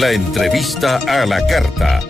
La entrevista a la carta.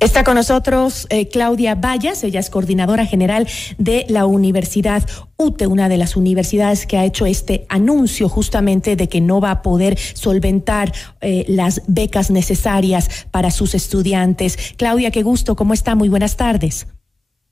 Está con nosotros eh, Claudia Vallas, ella es coordinadora general de la Universidad UTE, una de las universidades que ha hecho este anuncio justamente de que no va a poder solventar eh, las becas necesarias para sus estudiantes. Claudia, qué gusto, ¿cómo está? Muy buenas tardes.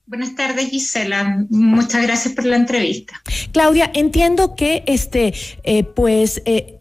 Buenas tardes, Gisela. Muchas gracias por la entrevista. Claudia, entiendo que este, eh, pues, eh,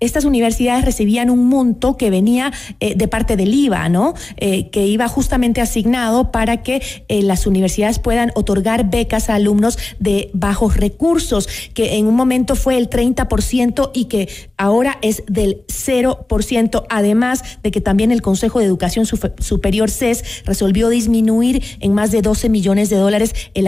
estas universidades recibían un monto que venía eh, de parte del IVA, ¿no? que iba justamente asignado para que las universidades puedan otorgar becas a alumnos de bajos recursos, que en un momento fue el 30% y que ahora es del 0%, además de que también el Consejo de Educación Superior CES resolvió disminuir en más de 12 millones de dólares el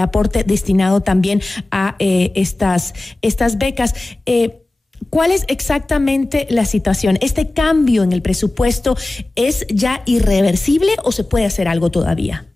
aporte destinado también a eh, estas, estas becas. Eh, ¿Cuál es exactamente la situación? ¿Este cambio en el presupuesto es ya irreversible o se puede hacer algo todavía?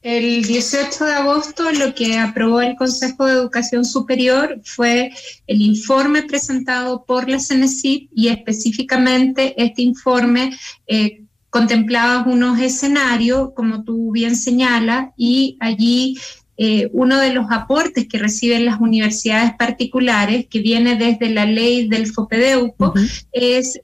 El 18 de agosto lo que aprobó el Consejo de Educación Superior fue el informe presentado por la CENESIP y específicamente este informe eh, contemplabas unos escenarios, como tú bien señalas, y allí eh, uno de los aportes que reciben las universidades particulares, que viene desde la ley del FOPEDEUCO, es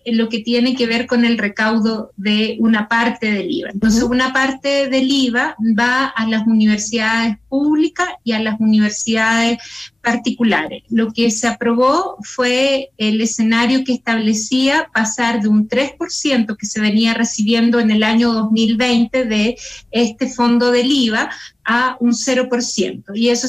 lo que tiene que ver con el recaudo de una parte del IVA. Entonces, una parte del IVA va a las universidades públicas y a las universidades particulares. Lo que se aprobó fue el escenario que establecía pasar de un 3% que se venía recibiendo en el año 2020 de este fondo del IVA a un 0%. Y eso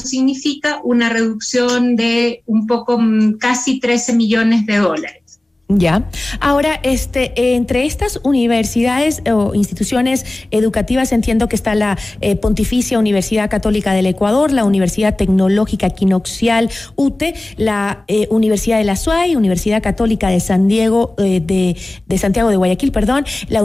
significa una reducción de un poco, mm, casi 13 millones de dólares. Ya. Ahora, este, entre estas universidades o instituciones educativas, entiendo que está la eh, Pontificia Universidad Católica del Ecuador, la Universidad Tecnológica Quinoxial UTE, la eh, Universidad de la SUAY, Universidad Católica de San Diego, eh, de, de, Santiago de Guayaquil, perdón, la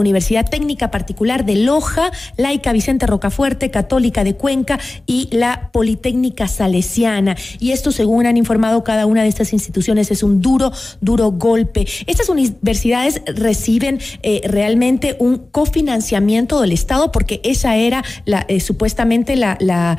Universidad Técnica Particular de Loja, Laica Vicente Rocafuerte, Católica de Cuenca y la Politécnica Salesiana. Y esto, según han informado cada una de estas instituciones, es un duro, duro golpe estas universidades reciben eh, realmente un cofinanciamiento del Estado porque esa era la, eh, supuestamente eh, la,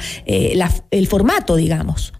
el formato, digamos.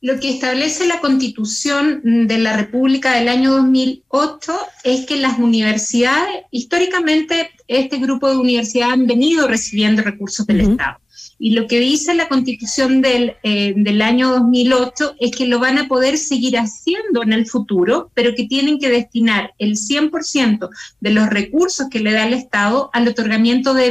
Lo que establece la Constitución de la República del año 2008 es que las universidades, históricamente este grupo de universidades han venido recibiendo recursos del Estado. Y lo que dice la constitución del, eh, del año 2008 es que lo van a poder seguir haciendo en el futuro, pero que tienen que destinar el 100% de los recursos que le da el Estado al otorgamiento de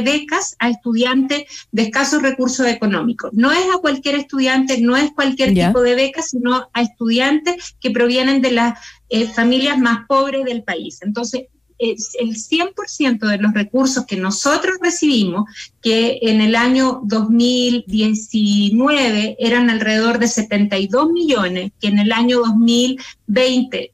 becas a estudiantes de escasos recursos económicos. No es a cualquier estudiante, no es cualquier tipo de beca, sino a estudiantes que provienen de las eh, familias más pobres del país. Entonces, el 100% de los recursos que nosotros recibimos, que en el año 2019 eran alrededor de 72 millones, que en el año 2020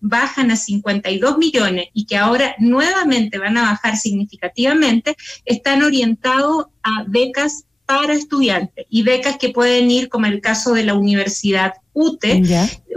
bajan a 52 millones y que ahora nuevamente van a bajar significativamente, están orientados a becas para estudiantes y becas que pueden ir, como el caso de la Universidad UTE,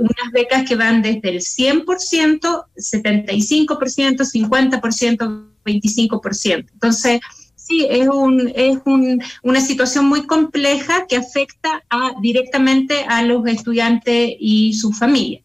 unas becas que van desde el 100%, 75%, 50%, 25%. Entonces, sí, es, un, es un, una situación muy compleja que afecta a, directamente a los estudiantes y su familia.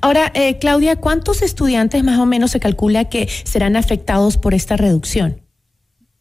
Ahora, eh, Claudia, ¿cuántos estudiantes más o menos se calcula que serán afectados por esta reducción?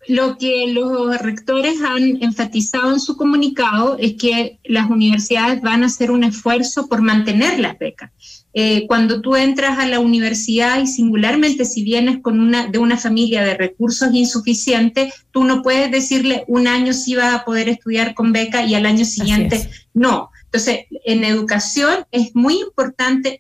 Lo que los rectores han enfatizado en su comunicado es que las universidades van a hacer un esfuerzo por mantener las becas. Eh, cuando tú entras a la universidad y singularmente si vienes con una, de una familia de recursos insuficientes, tú no puedes decirle un año sí vas a poder estudiar con beca y al año siguiente no. Entonces, en educación es muy importante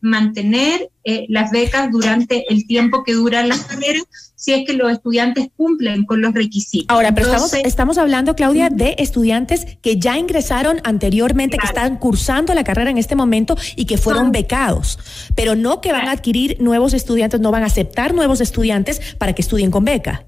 mantener eh, las becas durante el tiempo que dura la carrera, si es que los estudiantes cumplen con los requisitos. Ahora, pero estamos, hablando, Claudia, de estudiantes que ya ingresaron anteriormente, que están cursando la carrera en este momento y que fueron becados, pero no que van a adquirir nuevos estudiantes, no van a aceptar nuevos estudiantes para que estudien con beca.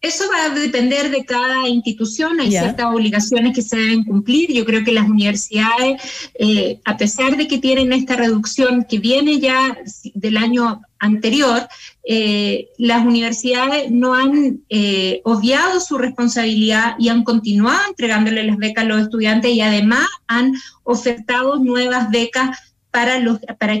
Eso va a depender de cada institución, hay ciertas obligaciones que se deben cumplir. Yo creo que las universidades, eh, a pesar de que tienen esta reducción que viene ya del año anterior, eh, las universidades no han eh, obviado su responsabilidad y han continuado entregándole las becas a los estudiantes y además han ofertado nuevas becas para, los, para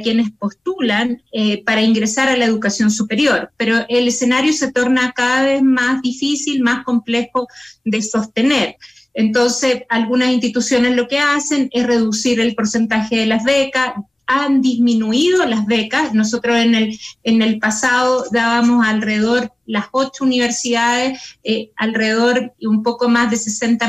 quienes postulan eh, para ingresar a la educación superior. Pero el escenario se torna cada vez más difícil, más complejo de sostener. Entonces, algunas instituciones lo que hacen es reducir el porcentaje de las becas, han disminuido las becas. Nosotros en el, en el pasado dábamos alrededor, las ocho universidades, eh, alrededor un poco más de 60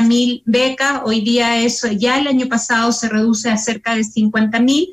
mil becas. Hoy día eso, ya el año pasado se reduce a cerca de 50 mil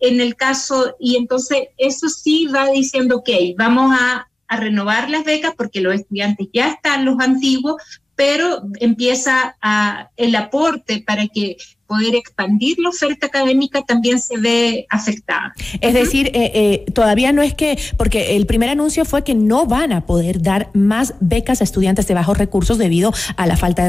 en el caso, y entonces eso sí va diciendo, ok, vamos a, renovar las becas porque los estudiantes ya están, los antiguos, pero empieza a, el aporte para que poder expandir la oferta académica también se ve afectada. Es decir, eh, eh, todavía no es que, porque el primer anuncio fue que no van a poder dar más becas a estudiantes de bajos recursos debido a la falta de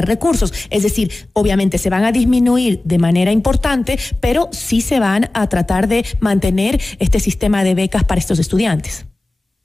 recursos. Es decir, obviamente se van a disminuir de manera importante, pero sí se van a tratar de mantener este sistema de becas para estos estudiantes.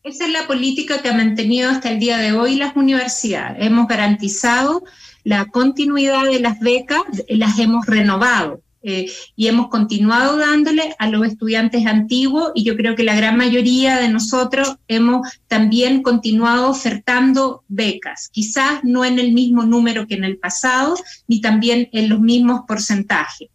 Esa es la política que ha mantenido hasta el día de hoy las universidades. Hemos garantizado la continuidad de las becas las hemos renovado. Eh, y hemos continuado dándole a los estudiantes antiguos y yo creo que la gran mayoría de nosotros hemos también continuado ofertando becas, quizás no en el mismo número que en el pasado, ni también en los mismos porcentajes.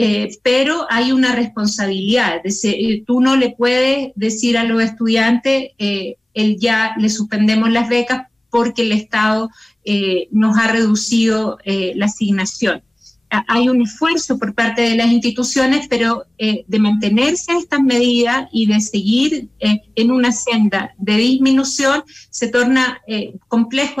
Eh, pero hay una responsabilidad. Eh, tú no le puedes decir a los estudiantes, él ya le suspendemos las becas porque el Estado eh, nos ha reducido eh, la asignación. Hay un esfuerzo por parte de las instituciones, pero eh, de mantenerse a estas medidas y de seguir en una senda de disminución, se torna complejo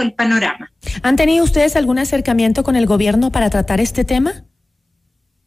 el panorama. ¿Han tenido ustedes algún acercamiento con el gobierno para tratar este tema?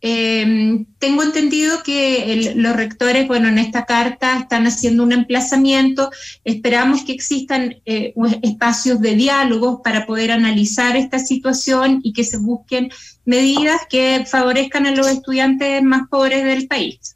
Eh, tengo entendido que los rectores, bueno, en esta carta están haciendo un emplazamiento. Esperamos que existan eh, espacios de diálogo para poder analizar esta situación y que se busquen medidas que favorezcan a los estudiantes más pobres del país.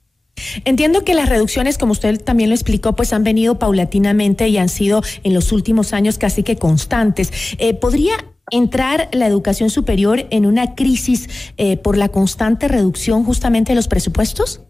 Entiendo que las reducciones, como usted también lo explicó, pues han venido paulatinamente y han sido en los últimos años casi que constantes. Eh, ¿Podría entrar la educación superior en una crisis eh, por la constante reducción justamente de los presupuestos?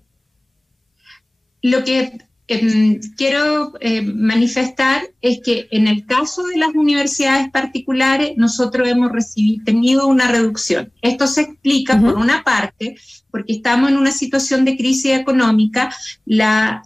Lo que em, quiero eh, manifestar es que en el caso de las universidades particulares nosotros hemos recibido, tenido una reducción. Esto se explica por una parte porque estamos en una situación de crisis económica, la,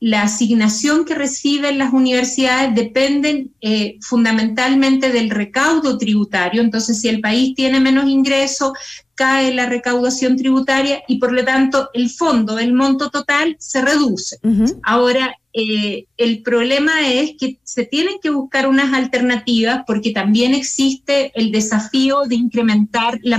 la asignación que reciben las universidades dependen eh, fundamentalmente del recaudo tributario. Entonces, si el país tiene menos ingresos, cae la recaudación tributaria y por lo tanto el fondo, el monto total se reduce. Ahora, eh, el problema es que se tienen que buscar unas alternativas porque también existe el desafío de incrementar la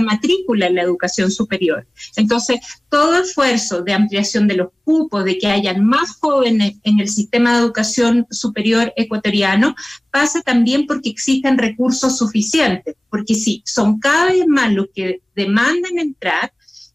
matrícula en la educación superior. Entonces, todo esfuerzo de ampliación de los cupos, de que hayan más jóvenes en el sistema de educación superior ecuatoriano, pasa también porque existen recursos suficientes, porque si son cada vez más los que demandan entrar,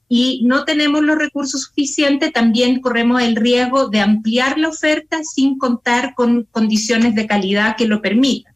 y no tenemos los recursos suficientes, también corremos el riesgo de ampliar la oferta sin contar con condiciones de calidad que lo permitan.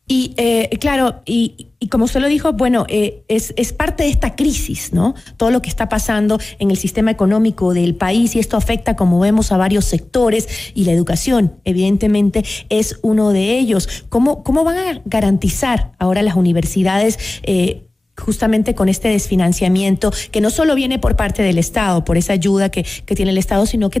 Y eh, claro, y, como usted lo dijo, bueno, eh, es, es, parte de esta crisis, ¿no? Todo lo que está pasando en el sistema económico del país y esto afecta, como vemos, a varios sectores y la educación, evidentemente, es uno de ellos. ¿Cómo, cómo van a garantizar ahora las universidades? Eh, justamente con este desfinanciamiento que no solo viene por parte del Estado, por esa ayuda que, que, tiene el Estado, sino que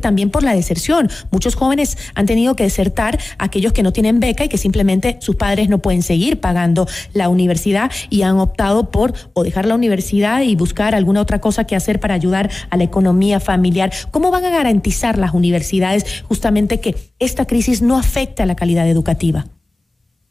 también por la deserción. Muchos jóvenes han tenido que desertar, aquellos que no tienen beca y que simplemente sus padres no pueden seguir pagando la universidad y han optado por o dejar la universidad y buscar alguna otra cosa que hacer para ayudar a la economía familiar. ¿Cómo van a garantizar las universidades justamente que esta crisis no afecte a la calidad educativa?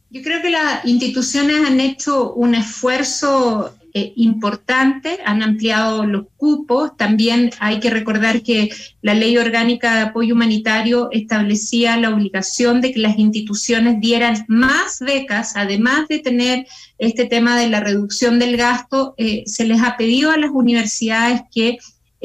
Yo creo que las instituciones han hecho un esfuerzo eh, importante, han ampliado los cupos. También hay que recordar que la ley orgánica de apoyo humanitario establecía la obligación de que las instituciones dieran más becas, además de tener este tema de la reducción del gasto, eh, se les ha pedido a las universidades que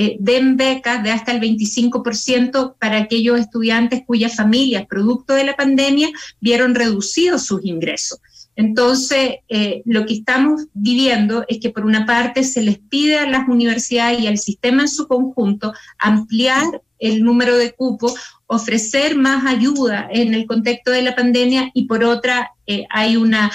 eh, den becas de hasta el 25% para aquellos estudiantes cuyas familias, producto de la pandemia, vieron reducidos sus ingresos. Entonces, eh, lo que estamos viviendo es que por una parte se les pide a las universidades y al sistema en su conjunto ampliar el número de cupos, ofrecer más ayuda en el contexto de la pandemia y por otra eh, hay una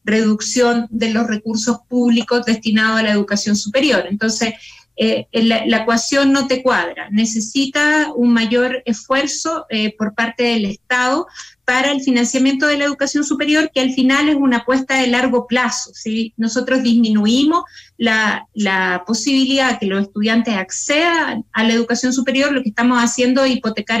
reducción de los recursos públicos destinados a la educación superior. Entonces, eh, la, ecuación no te cuadra. Necesita un mayor esfuerzo por parte del Estado para el financiamiento de la educación superior, que al final es una apuesta de largo plazo. Si Nosotros disminuimos la, la posibilidad que los estudiantes accedan a la educación superior, lo que estamos haciendo es hipotecar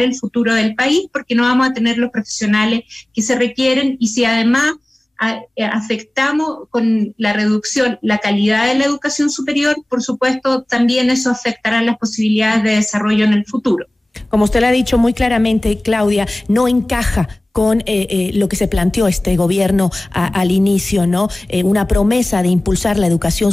el futuro del país, porque no vamos a tener los profesionales que se requieren y si además eh, afectamos con la reducción la calidad de la educación superior, por supuesto, también eso afectará las posibilidades de desarrollo en el futuro. Como usted lo ha dicho muy claramente, Claudia, no encaja con eh, eh, lo que se planteó este gobierno al inicio, ¿no? Eh, una promesa de impulsar la educación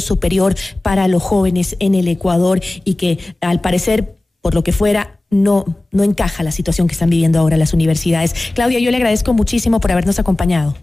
superior para los jóvenes en el Ecuador y que al parecer, por lo que fuera, no, no encaja la situación que están viviendo ahora las universidades. Claudia, yo le agradezco muchísimo por habernos acompañado.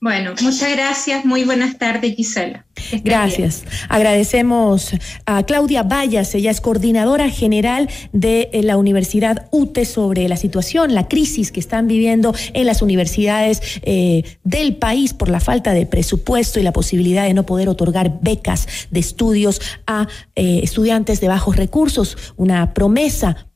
Bueno, muchas gracias. Muy buenas tardes, Gisela. Gracias. Agradecemos a Claudia Vallas, ella es coordinadora general de eh, la Universidad UTE sobre la situación, la crisis que están viviendo en las universidades eh, del país por la falta de presupuesto y la posibilidad de no poder otorgar becas de estudios a eh, estudiantes de bajos recursos. Una promesa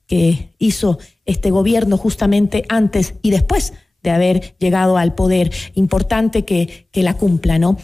que hizo este gobierno justamente antes y después de haber llegado al poder. Importante que, que la cumpla, ¿no?